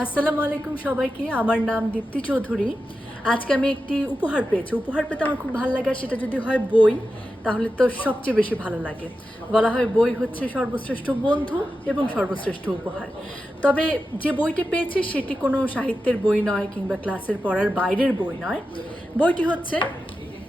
আসসালামু আলাইকুম সবাইকে, আমার নাম দীপ্তি চৌধুরী। আজকে আমি একটি উপহার পেয়েছি। উপহার পেতে আমার খুব ভালো লাগে, আর সেটা যদি হয় বই, তাহলে তো সবচেয়ে বেশি ভালো লাগে। বলা হয় বই হচ্ছে সর্বশ্রেষ্ঠ বন্ধু এবং সর্বশ্রেষ্ঠ উপহার। তবে যে বইটি পেয়েছি, সেটি কোনো সাহিত্যের বই নয় কিংবা ক্লাসের পড়ার বাইরের বই নয়। বইটি হচ্ছে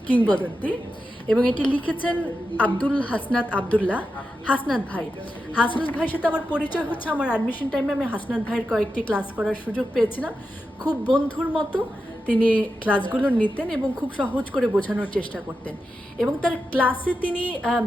কিংবদন্তি। এবং এটি লিখেছেন আব্দুল হাসনাত আবদুল্লাহ হাসনাত ভাই। হাসনাত ভাইয়ের সাথে আমার পরিচয় হচ্ছে, আমার অ্যাডমিশন টাইমে আমি হাসনাত ভাইয়ের কয়েকটি ক্লাস করার সুযোগ পেয়েছিলাম। খুব বন্ধুর মতো তিনি ক্লাসগুলো নিতেন এবং খুব সহজ করে বোঝানোর চেষ্টা করতেন। এবং তার ক্লাসে তিনি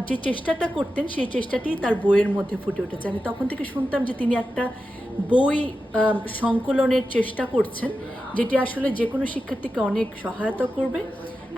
যে চেষ্টাটা করতেন, সেই চেষ্টাটি তার বইয়ের মধ্যে ফুটে উঠেছে। আমি তখন থেকে শুনতাম যে তিনি একটা বই সংকলনের চেষ্টা করছেন, যেটি আসলে যে কোনো শিক্ষার্থীকে অনেক সহায়তা করবে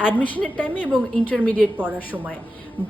অ্যাডমিশনের টাইমে এবং ইন্টারমিডিয়েট পড়ার সময়।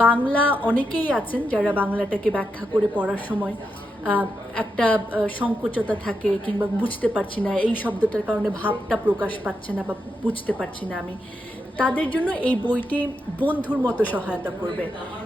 বাংলা অনেকেই আছেন যারা বাংলাটাকে ব্যাখ্যা করে পড়ার সময়। একটা সংকোচতা থাকে কিংবা বুঝতে পারছি না, এই শব্দটার কারণে ভাবটা প্রকাশ পাচ্ছে না বা বুঝতে পারছি না আমি। তাদের জন্য এই বইটি বন্ধুর মতো সহায়তা করবে।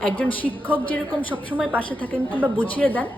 একজন শিক্ষক যেরকম সবসময় পাশে থাকেন কিংবা বুঝিয়ে দেন,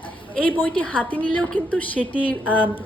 এই বইটি হাতে নিলেও কিন্তু সেটি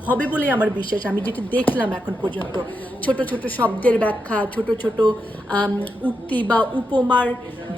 হবে বলেই আমার বিশ্বাস। আমি যেটি দেখলাম এখন পর্যন্ত, ছোট ছোট শব্দের ব্যাখ্যা, ছোট ছোট উক্তি বা উপমার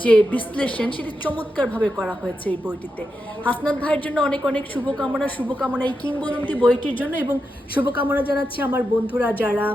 যে বিশ্লেষণ, সেটি চমৎকারভাবে করা হয়েছে এই বইটিতে। হাসনাত ভাইয়ের জন্য অনেক অনেক শুভকামনা শুভকামনা এই কিংবদন্তি বইটির জন্য এবং শুভকামনা জানাচ্ছি আমার বন্ধুরা যারা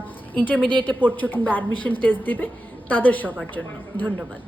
ইন্টারমিডিয়েটে পড়ছো কিংবা অ্যাডমিশন টেস্ট দিবে তাদের সবার জন্য। ধন্যবাদ।